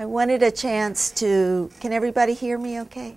I wanted a chance to, can everybody hear me okay?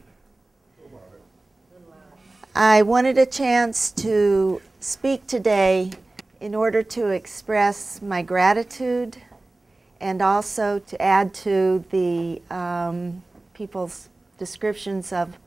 I wanted a chance to speak today in order to express my gratitude and also to add to the um, people's descriptions of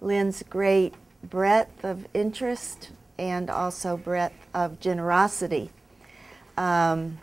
Lynn's great breadth of interest and also breadth of generosity. Um,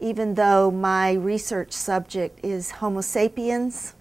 even though my research subject is Homo sapiens,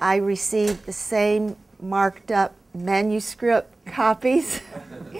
I received the same marked up manuscript copies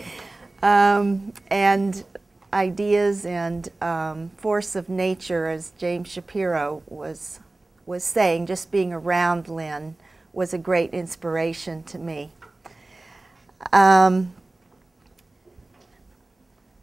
um, and ideas and um, force of nature, as James Shapiro was, was saying, just being around Lynn was a great inspiration to me. Um,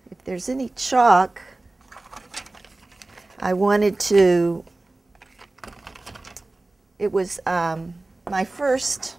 if there's any chalk, I wanted to, it was um, my first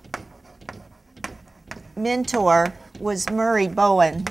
mentor was Murray Bowen,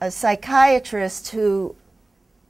a psychiatrist who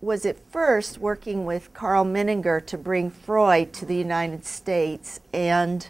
was at first working with Karl Menninger to bring Freud to the United States. And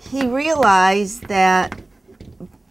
he realized that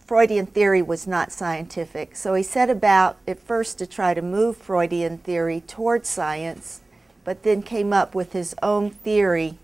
Freudian theory was not scientific. So he set about at first to try to move Freudian theory towards science, but then came up with his own theory.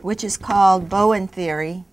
which is called Bowen theory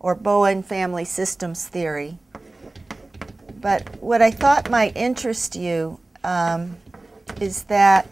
or Bowen family systems theory. But what I thought might interest you um, is that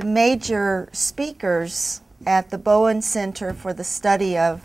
the major speakers at the Bowen Center for the Study of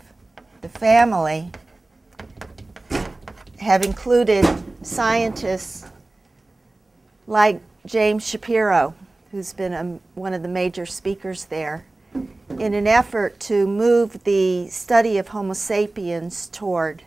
the Family have included scientists like James Shapiro, who's been a, one of the major speakers there, in an effort to move the study of Homo sapiens toward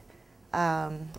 um,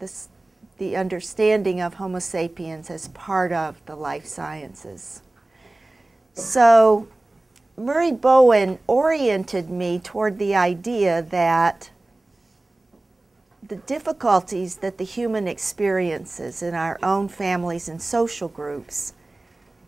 this, the understanding of Homo sapiens as part of the life sciences. So Murray Bowen oriented me toward the idea that the difficulties that the human experiences in our own families and social groups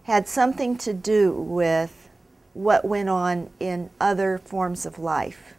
had something to do with what went on in other forms of life.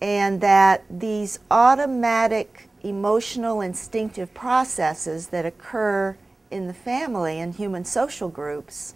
And that these automatic emotional instinctive processes that occur in the family and human social groups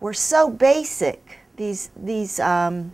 were so basic, these, these, um,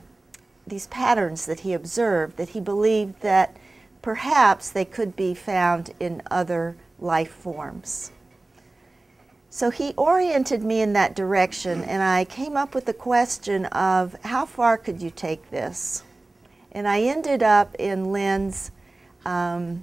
these patterns that he observed, that he believed that perhaps they could be found in other life forms. So he oriented me in that direction, and I came up with the question of how far could you take this? And I ended up in Lynn's um,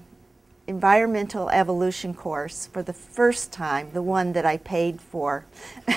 environmental evolution course for the first time, the one that I paid for.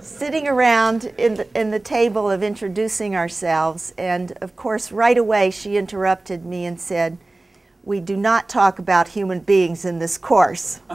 sitting around in the, in the table of introducing ourselves, and of course, right away she interrupted me and said, We do not talk about human beings in this course.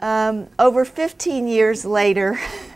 um, over 15 years later,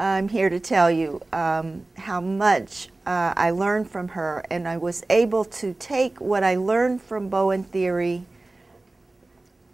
I'm here to tell you um, how much uh, I learned from her, and I was able to take what I learned from Bowen theory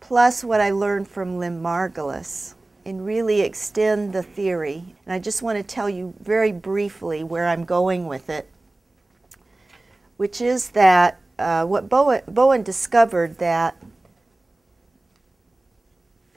plus what I learned from Lynn Margulis and really extend the theory. And I just want to tell you very briefly where I'm going with it, which is that uh, what Bowen, Bowen discovered that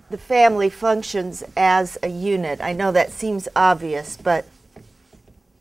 the family functions as a unit. I know that seems obvious, but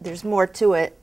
there's more to it.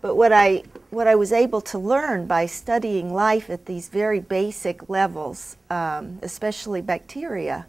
But what I what I was able to learn by studying life at these very basic levels, um, especially bacteria,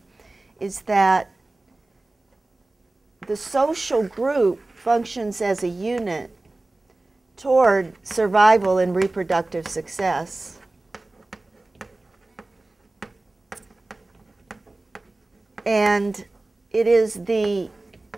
is that the social group functions as a unit toward survival and reproductive success. And it is the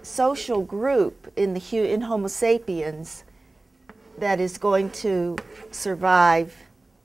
social group in, the, in Homo sapiens that is going to survive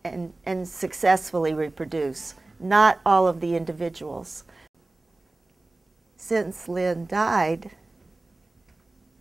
and, and successfully reproduce, not all of the individuals. Since Lynn died,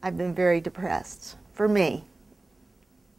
I've been very depressed. For me,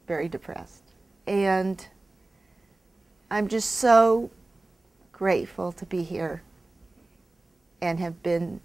very depressed. And I'm just so grateful to be here and have been.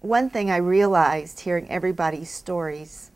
One thing I realized hearing everybody's stories,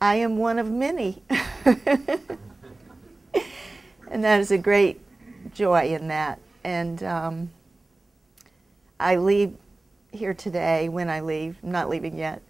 I am one of many. and that is a great joy in that. And um, I leave here today when I leave, I'm not leaving yet,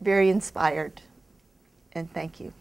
very inspired. And thank you.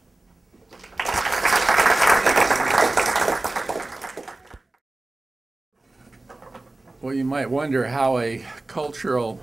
Well, you might wonder how a cultural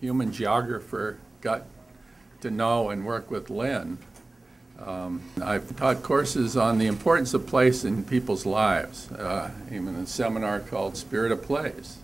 human geographer got to know and work with Lynn. Um, I've taught courses on the importance of place in people's lives, uh, even a seminar called Spirit of Place,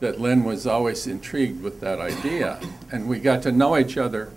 that Lynn was always intrigued with that idea. And we got to know each other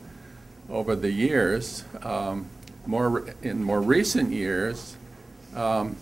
over the years. Um, more in more recent years, um,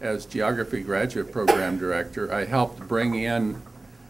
as geography graduate program director, I helped bring in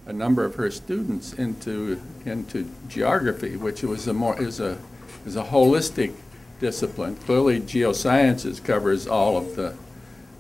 a number of her students into into geography, which was a more is a is a holistic discipline. Clearly, geosciences covers all of the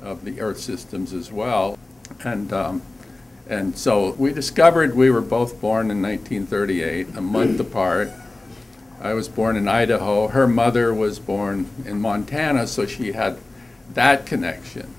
of the Earth systems as well, and um, and so we discovered we were both born in 1938, a month apart. I was born in Idaho. Her mother was born in Montana, so she had that connection.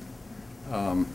Um,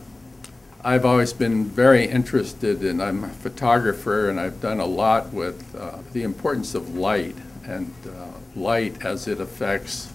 I've always been very interested in, I'm a photographer and I've done a lot with uh, the importance of light and uh, light as it affects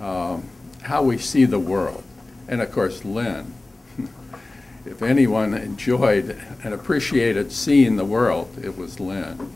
um, how we see the world. And of course, Lynn. if anyone enjoyed and appreciated seeing the world, it was Lynn.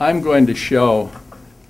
I'm going to show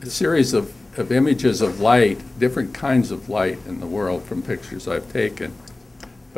a series of, of images of light, different kinds of light in the world from pictures I've taken.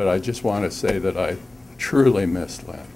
But I just want to say that I truly miss Lynn.